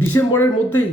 ডিসেম্বরের মধ্যেই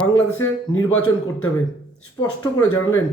বাংলাদেশে নির্বাচন করতে হবে। স্পষ্ট করে জানালেন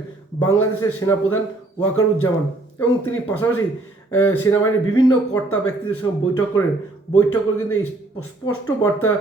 বাংলাদেশের সেনাপ্রধান ওয়াকারুজ্জামান এবং তিনি পাশাপাশি সেনাবাহিনীর বিভিন্ন কর্তা ব্যক্তিদের সঙ্গে বৈঠক করেন। বৈঠক করে কিন্তু স্পষ্ট বার্তা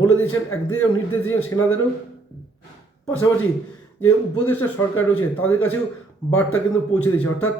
বলে দিয়েছেন, একদিকে নির্দেশ দিয়েছেন সেনাদেরও। পাশাপাশি যে উপদেষ্টা সরকার রয়েছে, তাদের কাছেও বার্তা কিন্তু পৌঁছে দিয়েছে। অর্থাৎ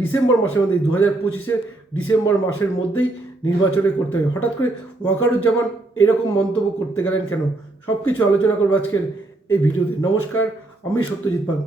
ডিসেম্বর মাসের মধ্যেই দু হাজার পঁচিশের ডিসেম্বর মাসের মধ্যেই নির্বাচনে করতে হবে। হঠাৎ করে ওয়াকারুজ্জামান এরকম মন্তব্য করতে গেলেন কেন? সব কিছু আলোচনা করব আজকের এই ভিডিওতে। নমস্কার, আমি সত্যজিৎ পাল।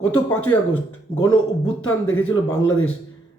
গত পাঁচই আগস্ট গণ অভ্যুত্থান দেখেছিল বাংলাদেশ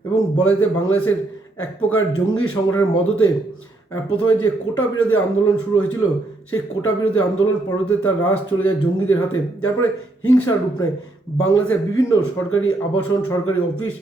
এবং বলা যায় বাংলাদেশের এক প্রকার জঙ্গি সংগঠনের মদতে প্রথমে যে কোটা বিরোধী আন্দোলন শুরু হয়েছিল সেই কোটা বিরোধী আন্দোলন পরবর্তীতে তার রাশ চলে যায় জঙ্গিদের হাতে। যার ফলে হিংসার রূপ নেয়। বাংলাদেশের বিভিন্ন সরকারি আবাসন, সরকারি অফিস,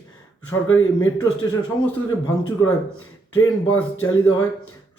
সরকারি মেট্রো স্টেশন, সমস্ত কিছু ভাঙচুর করা হয়। ট্রেন, বাস জ্বালিয়ে দেওয়া হয়।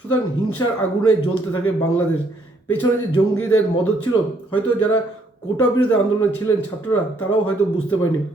সুতরাং হিংসার আগুনে জ্বলতে থাকে বাংলাদেশ। পেছনে যে জঙ্গিদের মদত ছিল, হয়তো যারা কোটা বিরোধী আন্দোলনে ছিলেন ছাত্ররা, তারাও হয়তো বুঝতে পারেনি।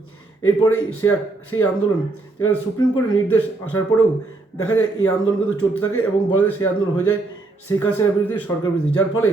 এরপরেই সে এক- সেই আন্দোলন, যেখানে সুপ্রিম কোর্টের নির্দেশ আসার পরেও দেখা যায় এই আন্দোলন কিন্তু চলতে থাকে এবং বলা যায় সেই আন্দোলন হয়ে যায় শেখ হাসিনার বিরুদ্ধে সরকার বিরোধী। যার ফলে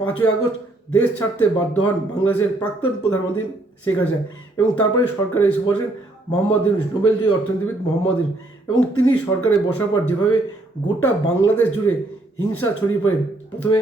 পাঁচই আগস্ট দেশ ছাড়তে বাধ্য হন বাংলাদেশের প্রাক্তন প্রধানমন্ত্রী শেখ হাসিনা এবং তারপরে সরকারে এসে বসেন মোহাম্মদ ইউনুস নোবেলজয়ী অর্থনীতিবিদ মোহাম্মদ ইউনুস এবং তিনি সরকারে বসার পর যেভাবে গোটা বাংলাদেশ জুড়ে হিংসা ছড়িয়ে পড়ে, প্রথমে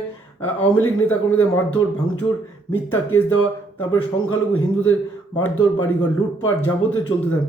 আওয়ামী লীগ নেতাকর্মীদের মারধর, ভাঙচুর, মিথ্যা কেস দেওয়া, তারপরে সংখ্যালঘু হিন্দুদের মারধর, বাড়িঘর, লুটপাট যাবতীয় চলতে থাকে।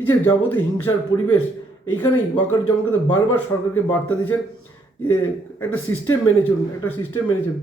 এই যে যাবতীয় হিংসার পরিবেশ, এইখানেই ওয়াকার যেমন কিন্তু বারবার সরকারকে বার্তা দিয়েছেন। যে একটা সিস্টেম মেনে চলুন একটা সিস্টেম মেনে চলুন।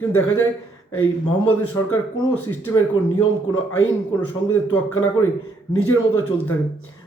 কিন্তু দেখা যায় এই মোহাম্মদের সরকার কোনো সিস্টেমের কোনো নিয়ম কোনো আইন কোনো সংবিধান তোয়াক্কা না করে নিজের মতো চলতে থাকে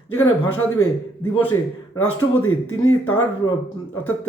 যেখানে ভাষা দিবে দিবসে রাষ্ট্রপতি তিনি তার অর্থাৎ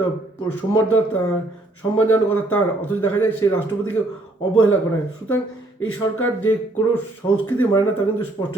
সম্বর্ধনা আহ, সম্মান জানানোর কথা তার অথচ দেখা যায় সেই রাষ্ট্রপতিকে অবহেলা করা। হয় সুতরাং এই সরকার যে কোনো সংস্কৃতি মানে না তা কিন্তু স্পষ্ট।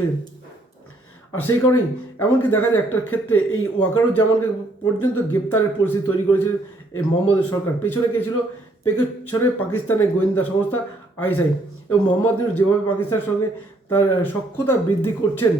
আর সেই কারণেই এমনকি দেখা যায় একটা ক্ষেত্রে এই ওয়াকারুজ্জামানকে পর্যন্ত গ্রেপ্তারের পরিস্থিতি তৈরি করেছিলেন এই মোহাম্মদের সরকার। পেছনে কে ছিল? পেছনে পাকিস্তানের গোয়েন্দা সংস্থা আইএসআই এবং মোহাম্মদ ইউনুস যেভাবে পাকিস্তানের সঙ্গে তার সক্ষতা বৃদ্ধি করছেন,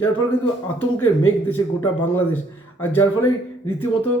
যার ফলে কিন্তু আতঙ্কের মেঘ দেশে গোটা বাংলাদেশ। আর যার ফলে রীতিমতো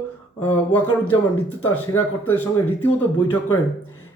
ওয়াকারুজ্জামান রীতি তার সেনা কর্তাদের সঙ্গে রীতিমতো বৈঠক করেন।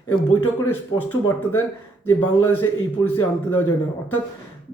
এবং বৈঠক করে স্পষ্ট বার্তা দেন যে বাংলাদেশে এই পরিস্থিতি আনতে দেওয়া যায় না। অর্থাৎ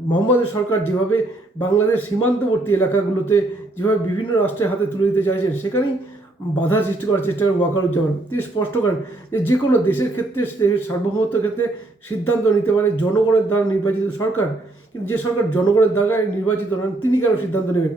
মোহাম্মদের সরকার যেভাবে বাংলাদেশ সীমান্তবর্তী এলাকাগুলোতে যেভাবে বিভিন্ন রাষ্ট্রের হাতে তুলে দিতে চাইছেন, সেখানেই বাধা সৃষ্টি করার চেষ্টা করেন ওয়াকারুজ্জামান তিনি স্পষ্ট করেন যে যে কোনো দেশের ক্ষেত্রে দেশের সার্বভৌমত্বের ক্ষেত্রে সিদ্ধান্ত নিতে পারে জনগণের দ্বারা নির্বাচিত সরকার। কিন্তু যে সরকার জনগণের দ্বারা নির্বাচিত নন তিনি কেন সিদ্ধান্ত নেবেন?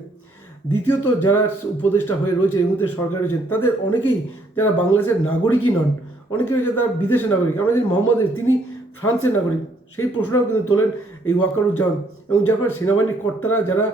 দ্বিতীয়ত, যারা উপদেষ্টা হয়ে রয়েছে, এই মুহূর্তে সরকার রয়েছেন তাদের অনেকেই যারা বাংলাদেশের নাগরিকই নন অনেকে রয়েছে তারা বিদেশের নাগরিক। আমরা জানি মোহাম্মদ তিনি ফ্রান্সের নাগরিক, সেই প্রশ্নটাও কিন্তু তোলেন এই ওয়াকারুজ্জামান এবং যার ফলে সেনাবাহিনীর কর্তারা, যারা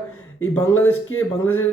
এই বাংলাদেশকে, বাংলাদেশের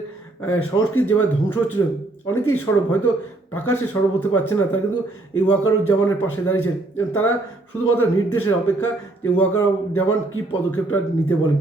সংস্কৃতি যেভাবে ধ্বংস হচ্ছিল, অনেকেই সরব, হয়তো প্রকাশ্যে সরব হতে পারছে না, তারা কিন্তু এই ওয়াকারুজ্জামানের পাশে দাঁড়িয়েছেন। তারা শুধুমাত্র নির্দেশের অপেক্ষা যে ওয়াকারুজ্জামান কী পদক্ষেপটা নিতে বলেন।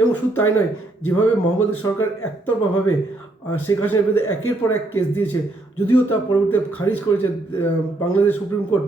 এবং শুধু তাই নয়, যেভাবে মোহাম্মদের সরকার একতরফাভাবে শেখ হাসিনার বিরুদ্ধে একের পর এক কেস দিয়েছে, যদিও তা পরবর্তীতে খারিজ করেছে বাংলাদেশ সুপ্রিম কোর্ট।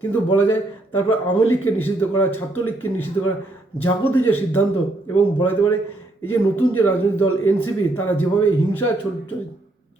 কিন্তু বলা যায়, তারপর আওয়ামী লীগকে নিষিদ্ধ করা, ছাত্রলীগকে নিষিদ্ধ করা যাবতীয় যে সিদ্ধান্ত, এবং বলা যেতে পারে এই যে নতুন যে রাজনৈতিক দল এনসিপি তারা যেভাবে হিংসা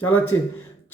চালাচ্ছে,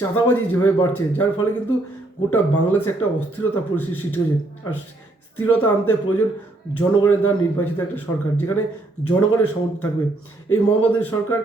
চাঁদাবাজি যেভাবে বাড়ছে, যার ফলে কিন্তু গোটা বাংলাদেশে একটা অস্থিরতা পরিস্থিতি সৃষ্টি হয়েছে। আর স্থিরতা আনতে প্রয়োজন জনগণের দ্বারা নির্বাচিত একটা সরকার, যেখানে জনগণের সমর্থন থাকবে। এই মোহাম্মদের সরকার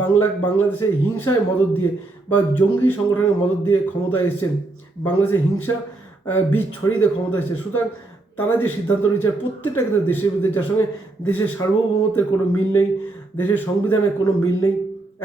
বাংলা বাংলাদেশে হিংসায় মদত দিয়ে বা জঙ্গি সংগঠনের মদত দিয়ে ক্ষমতায় এসেছেন। বাংলাদেশে হিংসা বীজ ছড়িয়ে দিয়ে ক্ষমতা এসেছে সুতরাং তারা যে সিদ্ধান্ত নিয়েছে প্রত্যেকটা কিন্তু দেশের বিরুদ্ধে, যার সঙ্গে দেশের সার্বভৌমত্বের কোনো মিল নেই দেশের সংবিধানের কোনো মিল নেই।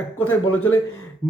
এক কথায় বলা চলে,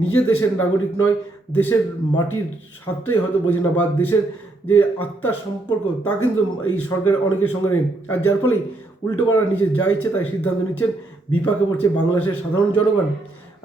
নিজে দেশের নাগরিক নয়, দেশের মাটির স্বার্থই হয়তো বোঝে না বা দেশের যে আত্মার সম্পর্ক, তা কিন্তু এই সরকারের অনেকের সঙ্গে নেই। আর যার ফলেই উল্টোপাড়া নিজে যা ইচ্ছে তাই সিদ্ধান্ত নিচ্ছেন, বিপাকে পড়ছে বাংলাদেশের সাধারণ জনগণ।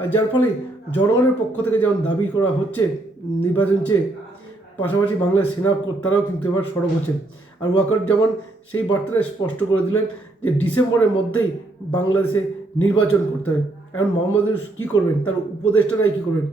আর যার ফলে জনগণের পক্ষ থেকে যেমন দাবি করা হচ্ছে, নির্বাচন চেয়ে, পাশাপাশি বাংলার সেনা কর্তারাও কিন্তু এবার সরব হচ্ছেন। আর ওয়াকার যেমন সেই বার্তাটা স্পষ্ট করে দিলেন যে, ডিসেম্বরের মধ্যেই বাংলাদেশে নির্বাচন করতে হবে এখন মোহাম্মদ কী করবেন? তার উপদেষ্টারাই কী করবেন?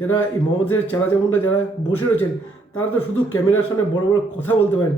যারা এই মোহাম্মদের চালা যেমনটা যারা বসে রয়েছেন, তারা তো শুধু ক্যামেরার সামনে বড় বড় কথা বলতে পারেন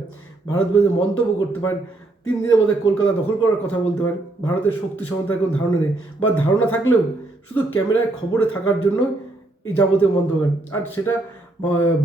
ভারত মন্তব্য করতে পারেন, তিন দিনের মধ্যে কলকাতা দখল করার কথা বলতে পারেন, ভারতের শক্তি সম্বন্ধে কোনো ধারণা নেই বা ধারণা থাকলেও শুধু ক্যামেরায় খবরে থাকার জন্য এই যাবতীয় মন্তব্য আর সেটা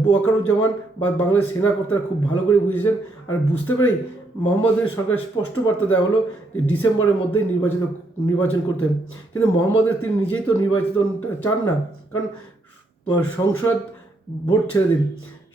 ওয়াকারুজ্জামান বা বাংলাদেশ সেনা কর্তারা খুব ভালো করে বুঝেছেন। আর বুঝতে পেরেই মোহাম্মদ সরকার স্পষ্ট বার্তা দেওয়া হলো যে ডিসেম্বরের মধ্যেই নির্বাচিত, নির্বাচন করতে হবে। কিন্তু মোহাম্মদের তিনি নিজেই তো নির্বাচিত চান না, কারণ সংসদ ভোট ছেড়ে দিন,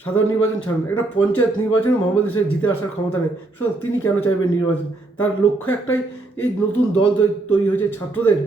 সাধারণ নির্বাচন ছাড়ুন। একটা পঞ্চায়েত নির্বাচনে মোহাম্মদ ইসলাম জিতে আসার ক্ষমতা নেই। সুতরাং তিনি কেন চাইবেন নির্বাচন? তার লক্ষ্য একটাই, এই নতুন দল তৈরি হয়েছে ছাত্রদের,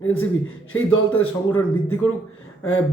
এনসিপি, সেই দল তাদের সংগঠন বৃদ্ধি করুক।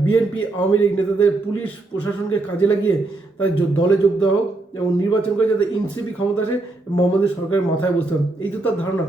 বিএনপি, আওয়ামী লীগ নেতাদের পুলিশ প্রশাসনকে কাজে লাগিয়ে তাদের দলে যোগ দেওয়া হোক এবং নির্বাচন করে যাতে এনসিপি ক্ষমতা আসে মোহাম্মদের সরকারের মাথায় বসতে হবে। এই তো তার ধারণা।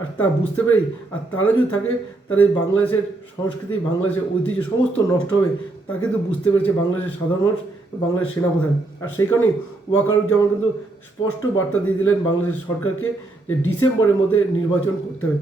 আর তা বুঝতে পেরেই, আর তারা যদি থাকে, তাহলে বাংলাদেশের সংস্কৃতি, বাংলাদেশের ঐতিহ্য সমস্ত নষ্ট হবে। তা কিন্তু বুঝতে পেরেছে বাংলাদেশের সাধারণ মানুষ বাংলাদেশের সেনাপ্রধান। আর সেই কারণেই ওয়াকারুজ্জামান কিন্তু স্পষ্ট বার্তা দিয়ে দিলেন বাংলাদেশের সরকারকে যে ডিসেম্বরের মধ্যে নির্বাচন করতে হবে।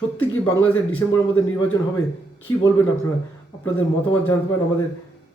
সত্যি কি বাংলাদেশের ডিসেম্বরের মধ্যে নির্বাচন হবে, কি বলবেন আপনারা? আপনাদের মতামত জানতে পারেন আমাদের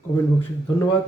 কমেন্ট বক্সে ধন্যবাদ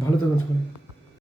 ভালো থাকুন সবাই।